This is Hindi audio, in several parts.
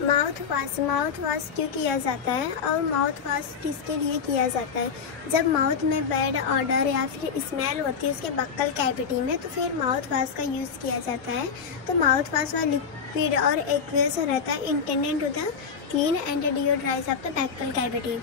माउथ वाश माउथ वाश क्यों किया जाता है और माउथ वाश किसके लिए किया जाता है? जब माउथ में बैड ऑर्डर या फिर स्मेल होती है उसके बक्कल कैविटी में तो फिर माउथ वाश का यूज़ किया जाता है। तो माउथ वाश व लिक्विड और एक्वेस रहता है इंटेंडेंट होता है clean and deodorize of the buccal cavity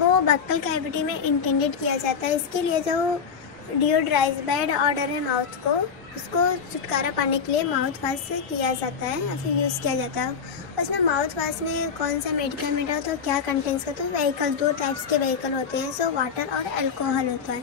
वो बक्कल कैविटी में इंटेंडेड किया जाता है, इसके लिए जो डिओड्राइज बैड ऑर्डर है माउथ को उसको छुटकारा पाने के लिए माउथ वाश किया जाता है, या फिर यूज़ किया जाता है। उसमें माउथ वाश में कौन सा मेडिकल होता है क्या कंटेंट्स करते हैं व्हीकल दो टाइप्स के व्हीकल होते हैं सो वाटर और अल्कोहल होता है।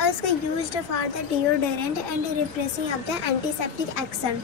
और इसका use for the deodorant and refreshing of the antiseptic action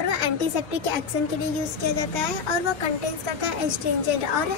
और वो एंटीसेप्टिक एक्शन के लिए यूज़ किया जाता है, और वो कंटेंट्स करता है एस्ट्रिंजेंट और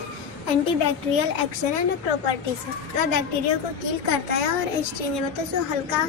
एंटीबैक्टीरियल एक्शन एंड प्रॉपर्टीज़ वह बैक्टीरिया को किल करता है और एस्ट्रीन मतलब जो हल्का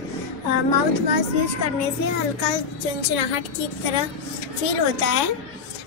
माउथ वाश यूज़ करने से हल्का चुनचुनाहट की तरह फील होता है।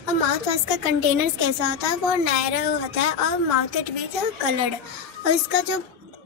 और माउथ वाश का कंटेनर्स कैसा होता है, वो नायरा होता है और माउथेड विथ कलर्ड और इसका जो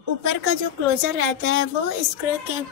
ऊपर का जो क्लोजर रहता है, वो स्क्रू कैप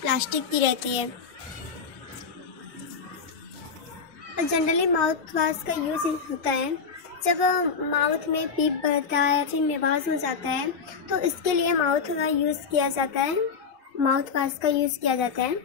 प्लास्टिक की रहती है। और जनरली माउथ वाश का यूज़ होता है। जब माउथ में पीप बढ़ता है, फिर निवास हो जाता है तो इसके लिए माउथ का यूज़ किया जाता है माउथ वाश का यूज़ किया जाता है।